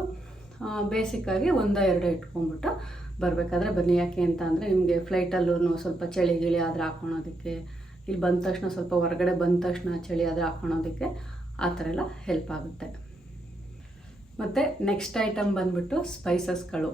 ಬೇಸಿಕ್ಕಾಗಿ ಒಂದು ಎರಡು ಇಟ್ಕೊಂಡ್ಬಿಟ್ಟು ಬರಬೇಕಾದ್ರೆ ಬನ್ನಿ. ಯಾಕೆ ಅಂತ ಅಂದರೆ ನಿಮಗೆ ಫ್ಲೈಟಲ್ಲೂ ಸ್ವಲ್ಪ ಚಳಿ ಗಿಳಿ ಆದರೆ ಹಾಕೊಳೋದಕ್ಕೆ, ಇಲ್ಲಿ ಬಂದ ತಕ್ಷಣ ಸ್ವಲ್ಪ ಹೊರಗಡೆ ಬಂದ ತಕ್ಷಣ ಚಳಿ ಆದರೆ ಹಾಕೊಳೋದಕ್ಕೆ ಆ ಥರ ಎಲ್ಲ ಹೆಲ್ಪ್ ಆಗುತ್ತೆ. ಮತ್ತು ನೆಕ್ಸ್ಟ್ ಐಟಮ್ ಬಂದ್ಬಿಟ್ಟು ಸ್ಪೈಸಸ್ಗಳು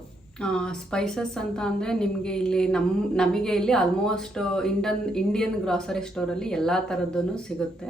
ಸ್ಪೈಸಸ್ ಅಂತ ಅಂದರೆ ನಿಮಗೆ ಇಲ್ಲಿ ನಮ್ಮ ನಮಗೆ ಇಲ್ಲಿ ಆಲ್ಮೋಸ್ಟ್ ಇಂಡನ್ ಇಂಡಿಯನ್ ಗ್ರಾಸರಿ ಸ್ಟೋರಲ್ಲಿ ಎಲ್ಲ ಥರದ್ದೂ ಸಿಗುತ್ತೆ.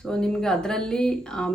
ಸೊ ನಿಮಗೆ ಅದರಲ್ಲಿ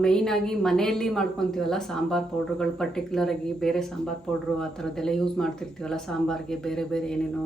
ಮೇಯ್ನಾಗಿ ಮನೆಯಲ್ಲಿ ಮಾಡ್ಕೊತೀವಲ್ಲ ಸಾಂಬಾರು ಪೌಡ್ರುಗಳು ಪರ್ಟಿಕ್ಯುಲರಾಗಿ ಬೇರೆ ಸಾಂಬಾರು ಪೌಡ್ರು ಆ ಥರದ್ದೆಲ್ಲ ಯೂಸ್ ಮಾಡ್ತಿರ್ತೀವಲ್ಲ, ಸಾಂಬಾರಿಗೆ ಬೇರೆ ಬೇರೆ ಏನೇನು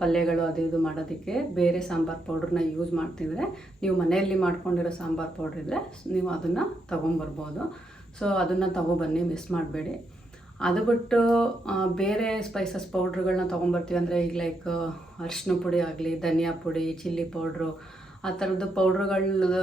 ಪಲ್ಯಗಳು ಅದು ಇದು ಮಾಡೋದಕ್ಕೆ ಬೇರೆ ಸಾಂಬಾರು ಪೌಡ್ರನ್ನ ಯೂಸ್ ಮಾಡ್ತಿದ್ರೆ, ನೀವು ಮನೆಯಲ್ಲಿ ಮಾಡ್ಕೊಂಡಿರೋ ಸಾಂಬಾರು ಪೌಡ್ರ್ ಇದ್ದರೆ ನೀವು ಅದನ್ನು ತೊಗೊಂಬರ್ಬೋದು. ಸೊ ಅದನ್ನು ತೊಗೊಬನ್ನಿ ಮಿಸ್ ಮಾಡಬೇಡಿ. ಅದು ಬಿಟ್ಟು ಬೇರೆ ಸ್ಪೈಸಸ್ ಪೌಡ್ರ್ಗಳನ್ನ ತೊಗೊಂಬರ್ತೀವಿ ಅಂದರೆ ಈಗ ಲೈಕ್ ಅರಿಶಿನ ಪುಡಿ ಆಗಲಿ, ಧನಿಯಾ ಪುಡಿ ಚಿಲ್ಲಿ ಪೌಡ್ರು ಆ ಥರದ್ದು ಪೌಡ್ರುಗಳನ್ನ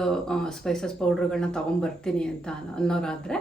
ಸ್ಪೈಸಸ್ ಪೌಡ್ರ್ಗಳನ್ನ ತೊಗೊಂಬರ್ತೀನಿ ಅಂತ ಅನ್ನೋರಾದರೆ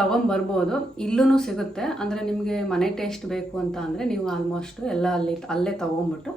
ತೊಗೊಂಬರ್ಬೋದು. ಇಲ್ಲೂ ಸಿಗುತ್ತೆ. ಅಂದರೆ ನಿಮಗೆ ಮನೆ ಟೇಸ್ಟ್ ಬೇಕು ಅಂತ ಅಂದರೆ ನೀವು ಆಲ್ಮೋಸ್ಟ್ ಎಲ್ಲ ಅಲ್ಲಿ, ಅಲ್ಲೇ ತೊಗೊಂಬಿಟ್ಟು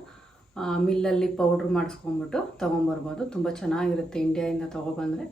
ಮಿಲ್ಲಲ್ಲಿ ಪೌಡ್ರ್ ಮಾಡಿಸ್ಕೊಂಬಿಟ್ಟು ತೊಗೊಂಬರ್ಬೋದು. ತುಂಬ ಚೆನ್ನಾಗಿರುತ್ತೆ ಇಂಡಿಯಾಯಿಂದ ತೊಗೊಬಂದರೆ.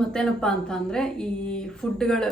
ಮತ್ತೇನಪ್ಪ ಅಂತ ಅಂದರೆ ಈ ಫುಡ್ಗಳು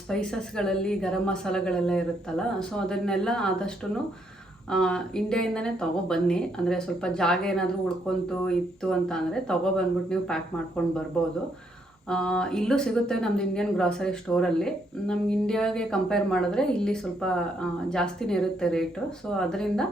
ಸ್ಪೈಸಸ್ಗಳಲ್ಲಿ ಗರಂ ಮಸಾಲೆಗಳೆಲ್ಲ ಇರುತ್ತಲ್ಲ ಸೊ ಅದನ್ನೆಲ್ಲ ಆದಷ್ಟು ಇಂಡಿಯಾಯಿಂದನೇ ತೊಗೊಬನ್ನಿ ಅಂದರೆ ಸ್ವಲ್ಪ ಜಾಗ ಏನಾದರೂ ಉಳ್ಕೊಂತು, ಇತ್ತು ಅಂತ ಅಂದರೆ ತೊಗೊಬಂದ್ಬಿಟ್ಟು ನೀವು ಪ್ಯಾಕ್ ಮಾಡ್ಕೊಂಡು ಬರ್ಬೋದು. ಇಲ್ಲೂ ಸಿಗುತ್ತೆ ನಮ್ಮದು ಇಂಡಿಯನ್ ಗ್ರಾಸರಿ ಸ್ಟೋರಲ್ಲಿ ನಮ್ಗೆ ಇಂಡಿಯಾಗೆ ಕಂಪೇರ್ ಮಾಡಿದ್ರೆ ಇಲ್ಲಿ ಸ್ವಲ್ಪ ಜಾಸ್ತಿನೇ ಇರುತ್ತೆ ರೇಟು ಸೊ ಅದರಿಂದ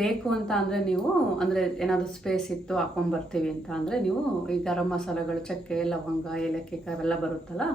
ಬೇಕು ಅಂತ ಅಂದರೆ ನೀವು, ಅಂದರೆ ಏನಾದರೂ ಸ್ಪೇಸ್ ಇತ್ತು ಹಾಕೊಂಬರ್ತೀವಿ ಅಂತ ಅಂದರೆ ನೀವು ಈ ಗರಂ ಮಸಾಲೆಗಳು, ಚಕ್ಕೆ, ಲವಂಗ, ಏಲಕ್ಕಿ ಅವೆಲ್ಲ ಬರುತ್ತಲ್ಲ,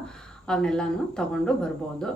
ಅವನ್ನೆಲ್ಲನೂ ತಗೊಂಡು ಬರ್ಬೋದು.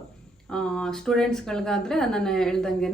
ಸ್ಟೂಡೆಂಟ್ಸ್ಗಳಿಗಾದರೆ ನಾನು ಹೇಳ್ದಂಗೆ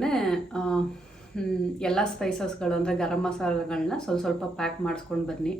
ಎಲ್ಲ ಸ್ಪೈಸಸ್ಗಳು ಅಂದರೆ ಗರಂ ಮಸಾಲೆಗಳನ್ನ ಸ್ವಲ್ಪ ಸ್ವಲ್ಪ ಪ್ಯಾಕ್ ಮಾಡಿಸ್ಕೊಂಡು ಬನ್ನಿ.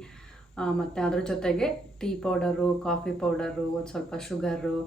ಮತ್ತು ಅದ್ರ ಜೊತೆಗೆ ಟೀ ಪೌಡರು ಕಾಫಿ ಪೌಡರು ಒಂದು ಸ್ವಲ್ಪ ಶುಗರು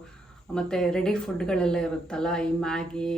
ಮತ್ತು ರೆಡಿ ಫುಡ್ಗಳೆಲ್ಲ ಇರುತ್ತಲ್ಲ, ಈ Maggi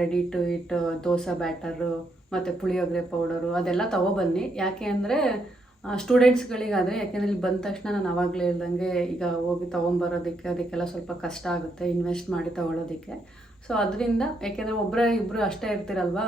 ready to eat dosa batter ಮತ್ತು ಪುಳಿಯೋಗರೆ ಪೌಡರು ಅದೆಲ್ಲ ತೊಗೊಬನ್ನಿ. ಯಾಕೆ ಅಂದರೆ ಸ್ಟೂಡೆಂಟ್ಸ್ಗಳಿಗಾದರೆ ಯಾಕೆಂದರೆ ಇಲ್ಲಿ ಬಂದ ತಕ್ಷಣ ನಾನು ಆವಾಗಲೇ ಇಲ್ಲದಂಗೆ ಈಗ ಹೋಗಿ ತೊಗೊಂಬರೋದಕ್ಕೆ, ಅದಕ್ಕೆಲ್ಲ ಸ್ವಲ್ಪ ಕಷ್ಟ ಆಗುತ್ತೆ ಇನ್ವೆಸ್ಟ್ ಮಾಡಿ ತೊಗೊಳೋದಕ್ಕೆ. ಸೊ ಅದರಿಂದ, ಯಾಕೆಂದರೆ ಒಬ್ಬರೇ ಇಬ್ಬರು ಅಷ್ಟೇ ಇರ್ತೀರಲ್ವಾ?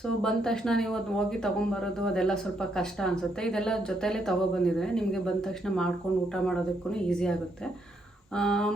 ಸೊ ಬಂದ ತಕ್ಷಣ ನೀವು ಅದು ಹೋಗಿ ತೊಗೊಂಬರೋದು, ಅದೆಲ್ಲ ಸ್ವಲ್ಪ ಕಷ್ಟ ಅನಿಸುತ್ತೆ. ಇದೆಲ್ಲ ಜೊತೆಯಲ್ಲೇ ತೊಗೊಬಂದಿದ್ರೆ, ನಿಮಗೆ ಬಂದ ತಕ್ಷಣ ಮಾಡ್ಕೊಂಡು ಊಟ ಮಾಡೋದಕ್ಕೂ ಈಸಿ ಆಗುತ್ತೆ.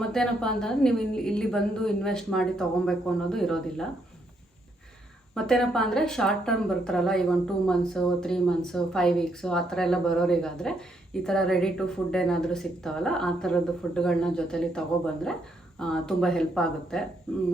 ಮತ್ತೇನಪ್ಪ ಅಂತಂದ್ರೆ, ನೀವು ಇಲ್ಲಿ ಇಲ್ಲಿ ಬಂದು ಇನ್ವೆಸ್ಟ್ ಮಾಡಿ ತೊಗೊಬೇಕು ಅನ್ನೋದು ಇರೋದಿಲ್ಲ. ಮತ್ತೇನಪ್ಪ ಅಂದರೆ ಶಾರ್ಟ್ ಟರ್ಮ್ ಬರ್ತಾರಲ್ಲ ಈಗ ಒಂದು two months three months five weeks ಆ ಥರ ಎಲ್ಲ ಬರೋರಿಗಾದರೆ ಈ ಥರ ರೆಡಿ ಟು ಫುಡ್ ಏನಾದರೂ ಸಿಗ್ತಾವಲ್ಲ, ಆ ಥರದ್ದು ಫುಡ್ಗಳನ್ನ ಜೊತೆಲಿ ತೊಗೊಬಂದರೆ ತುಂಬ ಹೆಲ್ಪ್ ಆಗುತ್ತೆ.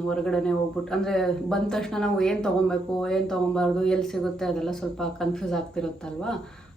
ಹೊರಗಡೆನೆ ಹೋಗ್ಬಿಟ್ಟು ಅಂದರೆ ಬಂದ ತಕ್ಷಣ ನಾವು ಏನು ತೊಗೊಬೇಕು, ಏನು ತೊಗೊಬಾರ್ದು, ಎಲ್ಲಿ ಸಿಗುತ್ತೆ ಅದೆಲ್ಲ ಸ್ವಲ್ಪ ಕನ್ಫ್ಯೂಸ್ ಆಗ್ತಿರುತ್ತಲ್ವಾ?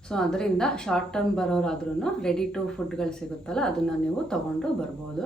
ಸೊ ಅದರಿಂದ ಶಾರ್ಟ್ ಟರ್ಮ್ ಬರೋರಾದ್ರೂ ರೆಡಿ ಟು ಫುಡ್ಗಳು ಸಿಗುತ್ತಲ್ಲ, ಅದನ್ನು ನೀವು ತೊಗೊಂಡು ಬರ್ಬೋದು.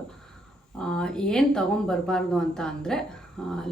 ಏನು ತೊಗೊಂಬರ್ಬಾರ್ದು ಅಂತ ಅಂದರೆ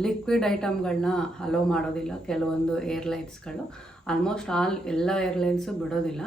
ಲಿಕ್ವಿಡ್ ಐಟಮ್ಗಳನ್ನ ಅಲೋ ಮಾಡೋದಿಲ್ಲ. ಕೆಲವೊಂದು ಏರ್ಲೈನ್ಸ್ಗಳು ಆಲ್ಮೋಸ್ಟ್ ಆಲ್ ಎಲ್ಲ ಏರ್ಲೈನ್ಸು ಬಿಡೋದಿಲ್ಲ.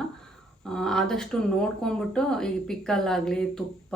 ಆದಷ್ಟು ನೋಡ್ಕೊಂಬಿಟ್ಟು ಈ ಪಿಕ್ಕಲ್ಲಾಗಲಿ ತುಪ್ಪ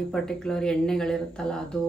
ಈ ಪರ್ಟಿಕ್ಯುಲರ್ ಎಣ್ಣೆಗಳಿರುತ್ತಲ್ಲ ಅದು,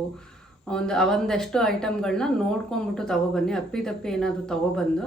ಒಂದು ಒಂದಷ್ಟು ಐಟಮ್ಗಳನ್ನ ನೋಡ್ಕೊಂಬಿಟ್ಟು ತೊಗೊಬನ್ನಿ. ಅಪ್ಪಿ ತಪ್ಪಿ ಏನಾದರೂ ತೊಗೊಬಂದು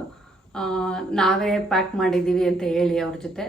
ನಾವೇ ಪ್ಯಾಕ್ ಮಾಡಿದ್ದೀವಿ ಅಂತ ಹೇಳಿ ಅವ್ರ ಜೊತೆ.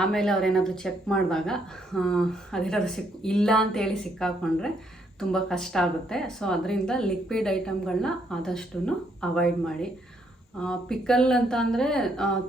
ಆಮೇಲೆ ಅವರೇನಾದರೂ ಚೆಕ್ ಮಾಡಿದಾಗ ಅದೇನಾದ್ರು ಸಿಕ್, ಇಲ್ಲ ಅಂತೇಳಿ ಸಿಕ್ಕಾಕೊಂಡ್ರೆ ತುಂಬ ಕಷ್ಟ ಆಗುತ್ತೆ. ಸೊ ಅದರಿಂದ ಲಿಕ್ವಿಡ್ ಐಟಮ್ಗಳನ್ನ ಆದಷ್ಟು ಅವಾಯ್ಡ್ ಮಾಡಿ. ಪಿಕಲ್ ಅಂತ ಅಂದರೆ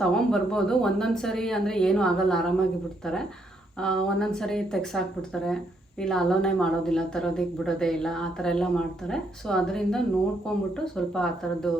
ತೊಗೊಂಬರ್ಬೋದು. ಒಂದೊಂದು ಸರಿ ಅಂದರೆ ಏನೂ ಆಗಲ್ಲ, ಆರಾಮಾಗಿ ಬಿಡ್ತಾರೆ. ಒಂದೊಂದು ಸರಿ ತೆಗ್ಸಾಕ್ಬಿಡ್ತಾರೆ. ಇಲ್ಲ, ಅಲೋನೇ ಮಾಡೋದಿಲ್ಲ ತರೋದಕ್ಕೆ ಬಿಡೋದೇ ಇಲ್ಲ, ಆ ಥರ ಎಲ್ಲ ಮಾಡ್ತಾರೆ. ಸೊ ಅದರಿಂದ ನೋಡ್ಕೊಂಬಿಟ್ಟು ಸ್ವಲ್ಪ ಆ ಥರದ್ದು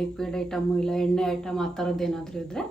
ಲಿಕ್ವಿಡ್ ಐಟಮು ಇಲ್ಲ, ಎಣ್ಣೆ ಐಟಮ್ ಆ ಥರದ್ದು ಏನಾದರೂ ಇದ್ದರೆ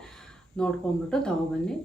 ನೋಡ್ಕೊಂಬಿಟ್ಟು ತೊಗೊಬನ್ನಿ.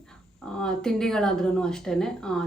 ತಿಂಡಿಗಳಾದ್ರೂ ಅಷ್ಟೇ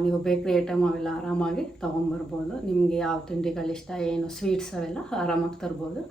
ನೀವು ಬೇಕ್ರಿ ಐಟಮ್ ಅವೆಲ್ಲ ಆರಾಮಾಗಿ ತೊಗೊಂಬರ್ಬೋದು. ನಿಮಗೆ ಯಾವ ತಿಂಡಿಗಳಿಷ್ಟ ಏನು ಸ್ವೀಟ್ಸ್ ಅವೆಲ್ಲ ಆರಾಮಾಗಿ ತರ್ಬೋದು.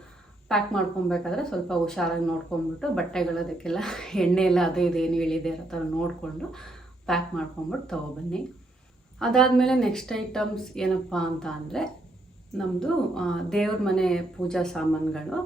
ಪ್ಯಾಕ್ ಮಾಡ್ಕೊಬೇಕಾದ್ರೆ ಸ್ವಲ್ಪ ಹುಷಾರಾಗಿ ನೋಡ್ಕೊಂಬಿಟ್ಟು ಬಟ್ಟೆಗಳದಕ್ಕೆಲ್ಲ ಎಣ್ಣೆ ಎಲ್ಲ ಅದು ಇದು ಏನು ಇಳಿದೆ ಇರೋ ಥರ ನೋಡಿಕೊಂಡು ಪ್ಯಾಕ್ ಮಾಡ್ಕೊಂಬಿಟ್ಟು ತೊಗೊಬನ್ನಿ. ಅದಾದಮೇಲೆ ನೆಕ್ಸ್ಟ್ ಐಟಮ್ಸ್ ಏನಪ್ಪ ಅಂತ ಅಂದರೆ ನಮ್ಮದು ದೇವ್ರ ಮನೆ ಪೂಜಾ ಸಾಮಾನುಗಳು.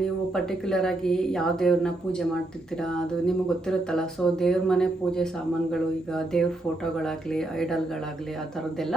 ನೀವು ಪರ್ಟಿಕ್ಯುಲರಾಗಿ ಯಾವ ದೇವ್ರನ್ನ ಪೂಜೆ ಮಾಡ್ತಿರ್ತೀರಾ? ಅದು ನಿಮಗೆ ಗೊತ್ತಿರುತ್ತಲ್ಲ. ಸೊ ದೇವ್ರ ಮನೆ ಪೂಜೆ ಸಾಮಾನುಗಳು, ಈಗ ದೇವ್ರ ಫೋಟೋಗಳಾಗಲಿ ಐಡಲ್ಗಳಾಗಲಿ ಆ ಥರದ್ದೆಲ್ಲ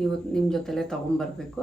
ನೀವು ನಿಮ್ಮ ಜೊತೆಲೇ ತೊಗೊಂಬರ್ಬೇಕು.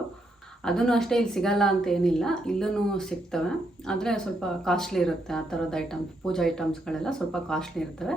ಅದನ್ನು ಅಷ್ಟೇ ಇಲ್ಲಿ ಸಿಗಲ್ಲ ಅಂತ ಏನಿಲ್ಲ. ಇಲ್ಲೂ ಸಿಗ್ತವೆ. ಆದರೆ ಸ್ವಲ್ಪ ಕಾಸ್ಟ್ಲಿ ಇರುತ್ತೆ ಆ ಥರದ ಐಟಮ್ಸ್ ಪೂಜಾ ಐಟಮ್ಸ್ಗಳೆಲ್ಲ ಸ್ವಲ್ಪ ಕಾಸ್ಟ್ಲಿ ಇರ್ತವೆ.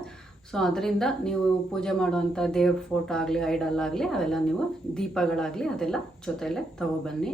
ಸೊ ಅದರಿಂದ ನೀವು ಪೂಜೆ ಮಾಡುವಂಥ ದೇವ್ರ ಫೋಟೋ ಆಗಲಿ ಐಡಲ್ ಆಗಲಿ, ಅವೆಲ್ಲ ನೀವು ದೀಪಗಳಾಗಲಿ ಅದೆಲ್ಲ ಜೊತೆಲೇ ತೊಗೊಬನ್ನಿ.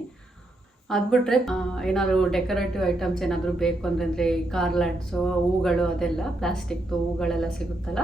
ಅದು ಬಿಟ್ಟರೆ ಏನಾದರೂ ಡೆಕೋರೇಟಿವ್ ಐಟಮ್ಸ್ ಏನಾದರೂ ಬೇಕು ಅಂದರೆ ಗಾರ್ಲ್ಯಾಂಡ್ಸು ಹೂಗಳು ಅದೆಲ್ಲ ಪ್ಲಾಸ್ಟಿಕ್ದು ಹೂಗಳೆಲ್ಲ ಸಿಗುತ್ತಲ್ಲ,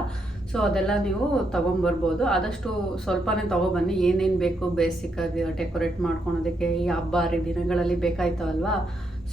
ಸೊ ಅದೆಲ್ಲ ನೀವು ತೊಗೊಂಬರ್ಬೋದು. ಆದಷ್ಟು ಸ್ವಲ್ಪನೇ ತೊಗೊಬನ್ನಿ. ಏನೇನು ಬೇಕು ಬೇಸಿಕ್ಕಾಗಿ ಡೆಕೋರೇಟ್ ಮಾಡ್ಕೊಳೋದಕ್ಕೆ, ಈ ಹಬ್ಬ ಹರಿದಿನಗಳಲ್ಲಿ ಬೇಕಾಯ್ತವಲ್ವಾ?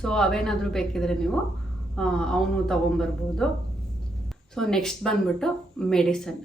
ಸೊ ಅವೇನಾದರೂ ಬೇಕಿದ್ರೆ ನೀವು ಅವನು ತೊಗೊಂಬರ್ಬೋದು. ಸೊ ನೆಕ್ಸ್ಟ್ ಬಂದ್ಬಿಟ್ಟು ಮೆಡಿಸನ್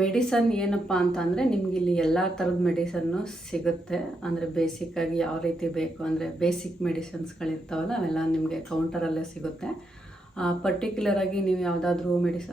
ಮೆಡಿಸನ್ ಏನಪ್ಪ ಅಂತಂದರೆ ನಿಮ್ಗೆ ಇಲ್ಲಿ ಎಲ್ಲ ಥರದ ಮೆಡಿಸನ್ನು ಸಿಗುತ್ತೆ. ಅಂದರೆ ಬೇಸಿಕ್ಕಾಗಿ ಯಾವ ರೀತಿ ಬೇಕು ಅಂದರೆ ಬೇಸಿಕ್ ಮೆಡಿಸನ್ಸ್ಗಳಿರ್ತಾವಲ್ಲ ಅವೆಲ್ಲ ನಿಮಗೆ ಕೌಂಟರಲ್ಲೇ ಸಿಗುತ್ತೆ. ಪರ್ಟಿಕ್ಯುಲರಾಗಿ ನೀವು ಯಾವುದಾದ್ರೂ ಮೆಡಿಸ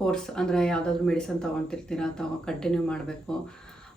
ಕೋರ್ಸ್ ಅಂದರೆ ಯಾವುದಾದ್ರೂ ಮೆಡಿಸನ್ ತೊಗೊಳ್ತಿರ್ತೀರಾ ಅಥವಾ ಕಂಟಿನ್ಯೂ ಮಾಡಬೇಕು.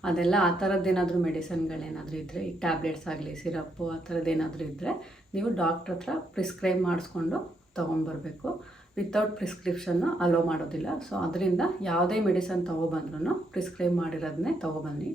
ಅದೆಲ್ಲ ಆ ಥರದ್ದೇನಾದರೂ ಮೆಡಿಸನ್ಗಳೇನಾದರೂ ಇದ್ದರೆ ಈ ಟ್ಯಾಬ್ಲೆಟ್ಸ್ ಆಗಲಿ ಸಿರಪ್ಪು ಆ ಥರದ್ದೇನಾದರೂ ಇದ್ದರೆ ನೀವು ಡಾಕ್ಟ್ರ್ ಹತ್ರ ಪ್ರಿಸ್ಕ್ರೈಬ್ ಮಾಡಿಸ್ಕೊಂಡು ತೊಗೊಂಬರ್ಬೇಕು ವಿತೌಟ್ ಪ್ರಿಸ್ಕ್ರಿಪ್ಷನ್ನು ಅಲೋ ಮಾಡೋದಿಲ್ಲ. ಸೊ ಅದರಿಂದ ಯಾವುದೇ ಮೆಡಿಸನ್ ತೊಗೊಬಂದ್ರೂ ಪ್ರಿಸ್ಕ್ರೈಬ್ ಮಾಡಿರೋದನ್ನೇ ತೊಗೊಬನ್ನಿ.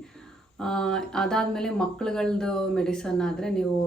ಅದಾದಮೇಲೆ ಮಕ್ಳುಗಳದ್ದು ಮೆಡಿಸನ್ ಆದರೆ ನೀವು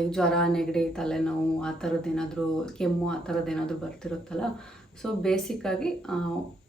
ಈ ಜ್ವರ, ನೆಗಡಿ, ತಲೆನೋವು, ಆ ಥರದ್ದೇನಾದರೂ ಕೆಮ್ಮು ಆ ಥರದ್ದೇನಾದರೂ ಬರ್ತಿರುತ್ತಲ್ಲ. ಸೊ ಬೇಸಿಕ್ಕಾಗಿ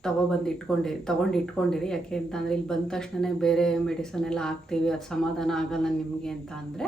ತೊಗೊಬಂದು ಇಟ್ಕೊಂಡಿರಿ ತೊಗೊಂಡು ಇಟ್ಕೊಂಡಿರಿ. ಯಾಕೆ ಅಂತಂದರೆ ಇಲ್ಲಿ ಬಂದ ತಕ್ಷಣವೇ ಬೇರೆ ಮೆಡಿಸನ್ ಎಲ್ಲ ಹಾಕ್ತೀವಿ, ಅದು ಸಮಾಧಾನ ಆಗಲ್ಲ ನಿಮಗೆ ಅಂತ ಅಂದರೆ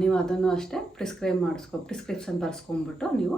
ನೀವು ಅದನ್ನು ಅಷ್ಟೇ ಪ್ರಿಸ್ಕ್ರೈಬ್ ಮಾಡಿಸ್ಕೊ ಪ್ರಿಸ್ಕ್ರಿಪ್ಷನ್ ಬರ್ಸ್ಕೊಂಬಿಟ್ಟು ನೀವು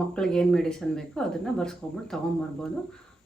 ಮಕ್ಳಿಗೆ ಏನು ಮೆಡಿಸನ್ ಬೇಕೋ ಅದನ್ನು ಬರ್ಸ್ಕೊಂಬಿಟ್ಟು ತೊಗೊಂಬರ್ಬೋದು.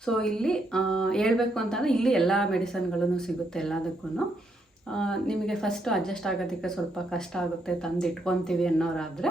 ಸೊ ಇಲ್ಲಿ ಹೇಳಬೇಕು ಅಂತಂದರೆ ಇಲ್ಲಿ ಎಲ್ಲ ಮೆಡಿಸನ್ಗಳೂ ಸಿಗುತ್ತೆ ಎಲ್ಲದಕ್ಕೂ ನಿಮಗೆ ಫಸ್ಟು ಅಡ್ಜಸ್ಟ್ ಆಗೋದಕ್ಕೆ ಸ್ವಲ್ಪ ಕಷ್ಟ ಆಗುತ್ತೆ ತಂದು ಇಟ್ಕೊತೀವಿ ಅನ್ನೋರಾದರೆ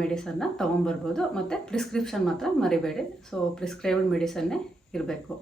ಮೆಡಿಸನ್ನ ತೊಗೊಂಬರ್ಬೋದು. ಮತ್ತು ಪ್ರಿಸ್ಕ್ರಿಪ್ಷನ್ ಮಾತ್ರ ಮರಿಬೇಡಿ. ಸೊ ಪ್ರಿಸ್ಕ್ರೈಬ್ಡ್ ಮೆಡಿಸನ್ನೇ ಇರಬೇಕು.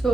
ಸೊ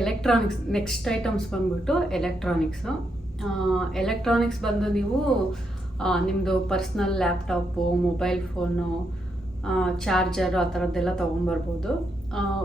ಎಲೆಕ್ಟ್ರಾನಿಕ್ಸ್ ನೆಕ್ಸ್ಟ್ ಐಟಮ್ಸ್ ಬಂದ್ಬಿಟ್ಟು ಎಲೆಕ್ಟ್ರಾನಿಕ್ಸು ಎಲೆಕ್ಟ್ರಾನಿಕ್ಸ್ ಬಂದು ನೀವು ನಿಮ್ಮದು personal laptop mobile phone charger ಆ ಥರದ್ದೆಲ್ಲ ತೊಗೊಂಬರ್ಬೋದು.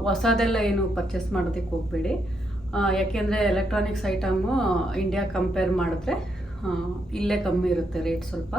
ಹೊಸದೆಲ್ಲ ಏನು ಪರ್ಚೇಸ್ ಮಾಡೋದಕ್ಕೆ ಹೋಗಬೇಡಿ. ಯಾಕೆಂದರೆ ಎಲೆಕ್ಟ್ರಾನಿಕ್ಸ್ ಐಟಮು ಇಂಡಿಯಾ ಕಂಪೇರ್ ಮಾಡಿದ್ರೆ ಇಲ್ಲೇ ಕಮ್ಮಿ ಇರುತ್ತೆ ರೇಟ್ ಸ್ವಲ್ಪ.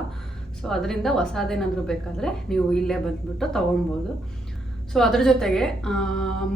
ಸೊ ಅದರಿಂದ ಹೊಸದೇನಾದರೂ ಬೇಕಾದರೆ ನೀವು ಇಲ್ಲೇ ಬಂದುಬಿಟ್ಟು ತೊಗೊಬೋದು. ಸೊ ಅದ್ರ ಜೊತೆಗೆ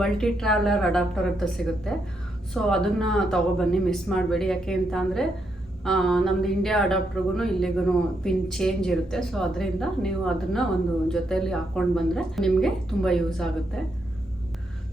ಮಲ್ಟಿ ಟ್ರಾವೆಲರ್ ಅಡಾಪ್ಟರ್ ಅಂತ ಸಿಗುತ್ತೆ. ಸೊ ಅದನ್ನು ತೊಗೊಬನ್ನಿ ಮಿಸ್ ಮಾಡಬೇಡಿ. ಯಾಕೆ ಅಂತ ಅಂದರೆ ನಮ್ಮದು ಇಂಡಿಯಾ ಅಡಾಪ್ಟ್ರಿಗೂ ಇಲ್ಲಿಗೂ ಪಿನ್ ಚೇಂಜ್ ಇರುತ್ತೆ. ಸೊ ಅದರಿಂದ ನೀವು ಅದನ್ನು ಒಂದು ಜೊತೆಯಲ್ಲಿ ಹಾಕ್ಕೊಂಡು ಬಂದರೆ ನಿಮಗೆ ತುಂಬ ಯೂಸ್ ಆಗುತ್ತೆ.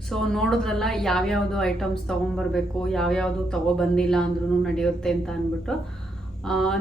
ಸೊ ನೋಡಿದ್ರಲ್ಲ ಯಾವ್ಯಾವುದು ಐಟಮ್ಸ್ ತೊಗೊಂಬರ್ಬೇಕು, ಯಾವ್ಯಾವುದು ತೊಗೊಬಂದಿಲ್ಲ ಅಂದ್ರೂ ನಡೆಯುತ್ತೆ ಅಂತ ಅಂದ್ಬಿಟ್ಟು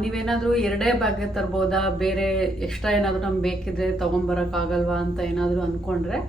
ನೀವೇನಾದರೂ ಎರಡೇ ಬ್ಯಾಗ್ಗೆ ತರ್ಬೋದಾ? ಬೇರೆ ಎಕ್ಸ್ಟ್ರಾ ಏನಾದರೂ ನಮ್ಗೆ ಬೇಕಿದ್ರೆ ತೊಗೊಂಬರೋಕ್ಕಾಗಲ್ವಾ ಅಂತ ಏನಾದರೂ ಅಂದ್ಕೊಂಡ್ರೆ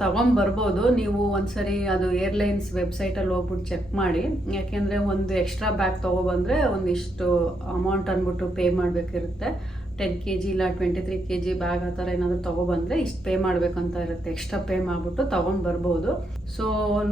ತೊಗೊಂಬರ್ಬೋದು. ನೀವು ಒಂದ್ಸರಿ ಅದು ಏರ್ಲೈನ್ಸ್ ವೆಬ್ಸೈಟಲ್ಲಿ ಹೋಗ್ಬಿಟ್ಟು ಚೆಕ್ ಮಾಡಿ. ಯಾಕೆಂದರೆ ಒಂದು ಎಕ್ಸ್ಟ್ರಾ ಬ್ಯಾಗ್ ತೊಗೊಬಂದರೆ ಒಂದಿಷ್ಟು ಅಮೌಂಟ್ ಅಂದ್ಬಿಟ್ಟು ಪೇ ಮಾಡಬೇಕಿರುತ್ತೆ. ಟೆನ್ ಕೆ ಜಿ ಇಲ್ಲ twenty three K G bag ಆ ಥರ ಏನಾದರೂ ತೊಗೊಬಂದರೆ ಇಷ್ಟು ಪೇ ಮಾಡಬೇಕಂತ ಇರುತ್ತೆ. ಎಕ್ಸ್ಟ್ರಾ ಪೇ ಮಾಡಿಬಿಟ್ಟು ತೊಗೊಂಡು ಬರ್ಬೋದು ಸೊ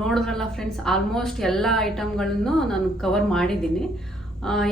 ನೋಡಿದ್ರಲ್ಲ ಫ್ರೆಂಡ್ಸ್ ಆಲ್ಮೋಸ್ಟ್ ಎಲ್ಲ ಐಟಮ್ಗಳನ್ನು ನಾನು ಕವರ್ ಮಾಡಿದ್ದೀನಿ.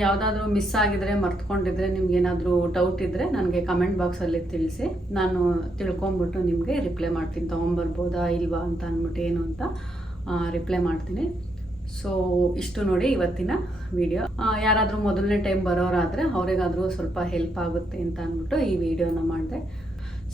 ಯಾವುದಾದ್ರೂ ಮಿಸ್ ಆಗಿದ್ರೆ ಮರ್ತ್ಕೊಂಡಿದ್ರೆ ನಿಮ್ಗೇನಾದರೂ ಡೌಟ್ ಇದ್ದರೆ ನನಗೆ ಕಮೆಂಟ್ ಬಾಕ್ಸಲ್ಲಿ ತಿಳಿಸಿ. ನಾನು ತಿಳ್ಕೊಂಬಿಟ್ಟು ನಿಮಗೆ ರಿಪ್ಲೈ ಮಾಡ್ತೀನಿ. ತೊಗೊಂಬರ್ಬೋದಾ ಇಲ್ವಾ ಅಂತ ಅಂದ್ಬಿಟ್ಟು ಏನು ಅಂತ ರಿಪ್ಲೈ ಮಾಡ್ತೀನಿ. ಸೊ ಇಷ್ಟು ನೋಡಿ ಇವತ್ತಿನ ವಿಡಿಯೋ ಯಾರಾದರೂ ಮೊದಲನೇ ಟೈಮ್ ಬರೋರಾದರೆ ಅವರಿಗಾದರೂ ಸ್ವಲ್ಪ ಹೆಲ್ಪ್ ಆಗುತ್ತೆ ಅಂತ ಅಂದ್ಬಿಟ್ಟು ಈ ವಿಡಿಯೋನ ಮಾಡಿದೆ.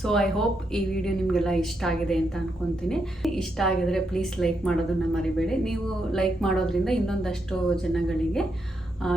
ಸೊ ಐ ಹೋಪ್ ಈ ವಿಡಿಯೋ ನಿಮಗೆಲ್ಲ ಇಷ್ಟ ಆಗಿದೆ ಅಂತ ಅನ್ಕೊತೀನಿ. ಇಷ್ಟ ಆಗಿದ್ರೆ ಪ್ಲೀಸ್ ಲೈಕ್ ಮಾಡೋದನ್ನು ಮರಿಬೇಡಿ. ನೀವು ಲೈಕ್ ಮಾಡೋದ್ರಿಂದ ಇನ್ನೊಂದಷ್ಟು ಜನಗಳಿಗೆ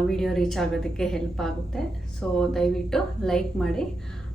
ವಿಡಿಯೋ ರೀಚ್ ಆಗೋದಕ್ಕೆ ಹೆಲ್ಪ್ ಆಗುತ್ತೆ. ಸೊ ದಯವಿಟ್ಟು ಲೈಕ್ ಮಾಡಿ,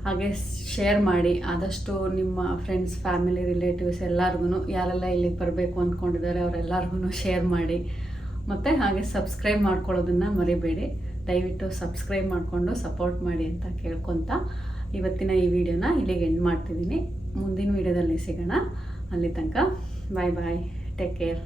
ಹಾಗೆ ಶೇರ್ ಮಾಡಿ. ಆದಷ್ಟು ನಿಮ್ಮ ಫ್ರೆಂಡ್ಸ್ ಫ್ಯಾಮಿಲಿ ರಿಲೇಟಿವ್ಸ್ ಎಲ್ಲರಿಗೂ ಯಾರೆಲ್ಲ ಇಲ್ಲಿಗೆ ಬರಬೇಕು ಅಂದ್ಕೊಂಡಿದ್ದಾರೆ ಅವರೆಲ್ಲರಿಗೂ ಶೇರ್ ಮಾಡಿ. ಮತ್ತು ಹಾಗೆ ಸಬ್ಸ್ಕ್ರೈಬ್ ಮಾಡ್ಕೊಳ್ಳೋದನ್ನು ಮರಿಬೇಡಿ. ದಯವಿಟ್ಟು ಸಬ್ಸ್ಕ್ರೈಬ್ ಮಾಡಿಕೊಂಡು ಸಪೋರ್ಟ್ ಮಾಡಿ ಅಂತ ಕೇಳ್ಕೊತ ಇವತ್ತಿನ ಈ ವಿಡಿಯೋನ ಇಲ್ಲಿಗೆ ಎಂಡ್ ಮಾಡ್ತಿದ್ದೀನಿ. ಮುಂದಿನ ವಿಡಿಯೋದಲ್ಲಿ ಸಿಗೋಣ. ಅಲ್ಲಿ ತನಕ ಬಾಯ್ ಬಾಯ್ ಟೇಕ್ ಕೇರ್